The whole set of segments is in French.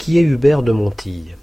Qui est Hubert de Montille?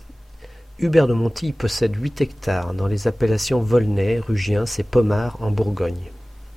Hubert de Montille possède huit hectares dans les appellations Volnay, Rugiens et Pommard en Bourgogne.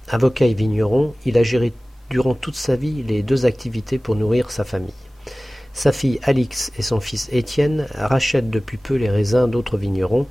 Avocat et vigneron, il a géré durant toute sa vie les deux activités pour nourrir sa famille. Sa fille Alix et son fils Étienne rachètent depuis peu les raisins d'autres vignerons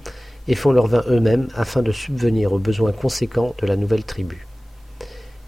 et font leur vin eux-mêmes afin de subvenir aux besoins conséquents de la nouvelle tribu.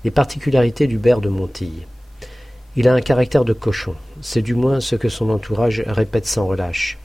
Les particularités d'Hubert de Montille. Il a un caractère de cochon, c'est du moins ce que son entourage répète sans relâche.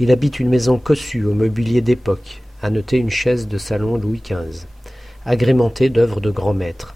Il habite une maison cossue au mobilier d'époque, à noter une chaise de salon Louis XV, agrémentée d'œuvres de grands maîtres.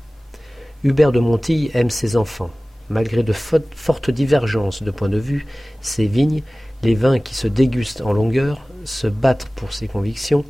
Hubert de Montille aime ses enfants. Malgré de fortes divergences de point de vue, ses vignes, les vins qui se dégustent en longueur, se battent pour ses convictions,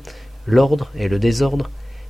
l'ordre et le désordre,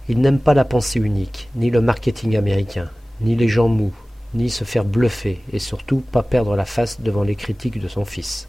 il n'aime pas la pensée unique, ni le marketing américain, ni les gens mous, ni se faire bluffer, et surtout pas perdre la face devant les critiques de son fils.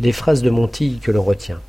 Les phrases de Montille que l'on retient.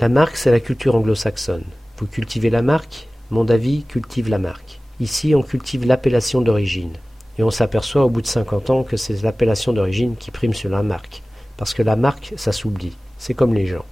La marque, c'est la culture anglo-saxonne. Vous cultivez la marque, mon David cultive la marque. Ici, on cultive l'appellation d'origine. Et on s'aperçoit au bout de 50 ans que c'est l'appellation d'origine qui prime sur la marque. Parce que la marque, ça s'oublie. C'est comme les gens.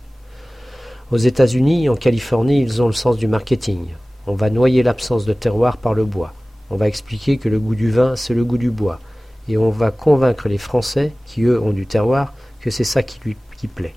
Aux États-Unis, en Californie, ils ont le sens du marketing. On va noyer l'absence de terroir par le bois. On va expliquer que le goût du vin, c'est le goût du bois. Et on va convaincre les Français, qui eux ont du terroir, que c'est ça qui lui plaît.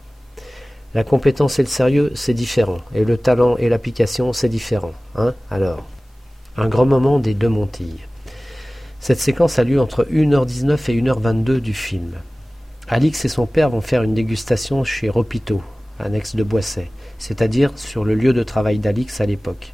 La compétence et le sérieux, c'est différent. Et le talent et l'application, c'est différent. Hein? Alors un grand moment des deux Montilles. Cette séquence a lieu entre 1h19 et 1h22 du film. Alix et son père vont faire une dégustation chez Ropito, annexe de Boisset, c'est-à-dire sur le lieu de travail d'Alix à l'époque.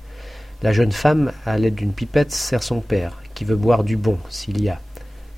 La jeune femme, à l'aide d'une pipette, sert son père, qui veut boire du bon, s'il y a.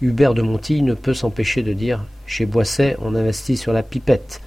Hubert de Montille ne peut s'empêcher de dire Chez Boisset, on investit sur la pipette,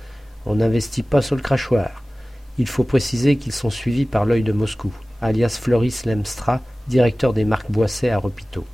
on n'investit pas sur le crachoir. Il faut préciser qu'ils sont suivis par l'œil de Moscou, alias Floris Lemstra, directeur des marques Boisset à Repito.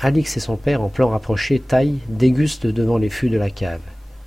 Alix et son père, en plan rapproché, taillent, dégustent devant les fûts de la cave.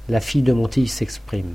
La fille de Montille s'exprime.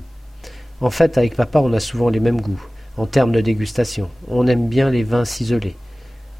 En fait, avec papa, on a souvent les mêmes goûts, en termes de dégustation. On aime bien les vins ciselés.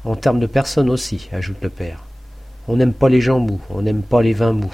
En termes de personnes aussi, ajoute le père. On n'aime pas les gens mous, on n'aime pas les vins mous.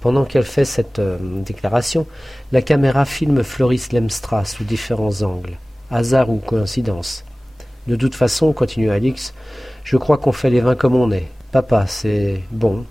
Pendant qu'elle fait cette euh, déclaration, la caméra filme Floris Lemstra sous différents angles. Hasard ou coïncidence de toute façon, continue Alix, je crois qu'on fait les vins comme on est. Papa, c'est bon.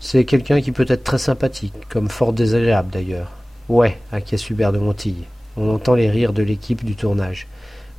C'est quelqu'un qui peut être très sympathique, comme fort désagréable d'ailleurs. Ouais, acquiesce Hubert de Montille. On entend les rires de l'équipe du tournage.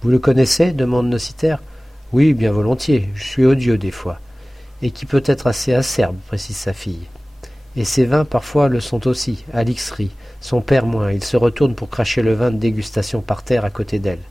Vous le connaissez demande Nocitaire. Oui, bien volontiers. Je suis odieux des fois. Et qui peut être assez acerbe, précise sa fille. Et ses vins parfois le sont aussi. Alix rit. Son père moins. Il se retourne pour cracher le vin de dégustation par terre à côté d'elle.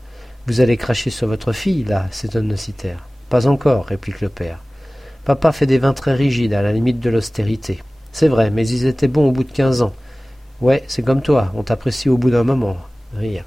Vous allez cracher sur votre fille, là, s'étonne Nocitaire. Pas encore, réplique le père. Papa fait des vins très rigides, à la limite de l'austérité. C'est vrai, mais ils étaient bons au bout de quinze ans. Ouais, c'est comme toi, on t'apprécie au bout d'un moment. Rire.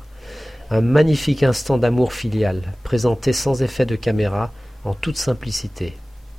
Un magnifique instant d'amour filial, présenté sans effet de caméra, en toute simplicité.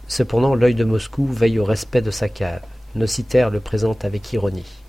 Cependant, l'œil de Moscou veille au respect de sa cave. Nocitaire le présente avec ironie.